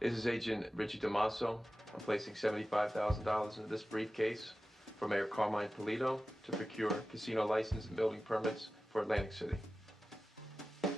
This is Agent Richie DiMaso. I'm placing $75,000 into this briefcase for Mayor Carmine Polito to procure casino license and building permits for Atlantic City. I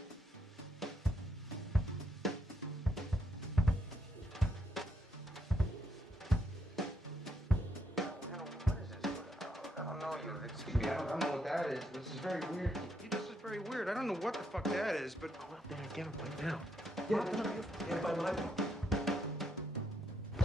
don't know you. Excuse me, I don't, I don't know what that is. This is very weird. This is very weird. I don't know what the fuck that is, but. Go up there and get him right now.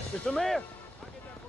Mr. Mayor,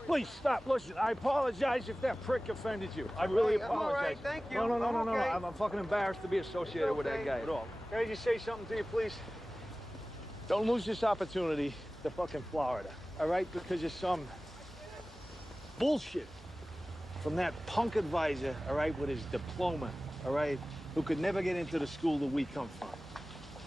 please stop. Listen, I apologize if that prick offended you. I really Oh, I'm all apologize. right, thank you. No, no, no, I'm no, no. okay. I'm, I'm fucking embarrassed to be associated with that guy at all. Can I just say something to you, please? Don't lose this opportunity to fucking Florida, all right? Because of some bullshit from that punk advisor, all right, with his diploma, all right, who could never get into the school that we come from.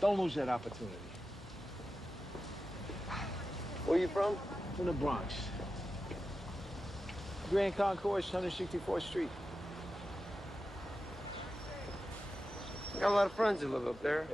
Don't lose that opportunity. Where you from? From the Bronx. Grand Concourse, 164th Street. Got a lot of friends that live up there.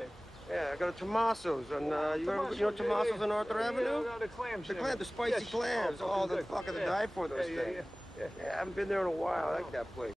Yeah, I go to Tomaso's on, uh, you, you know Tomaso's on Arthur Avenue? Yeah, the clams. The and clam, the spicy. Yes. clams. Oh, Oh, the fucking Yeah. die for those Yeah, yeah, things. yeah, yeah. Yeah, I haven't been there in a while. I like that place.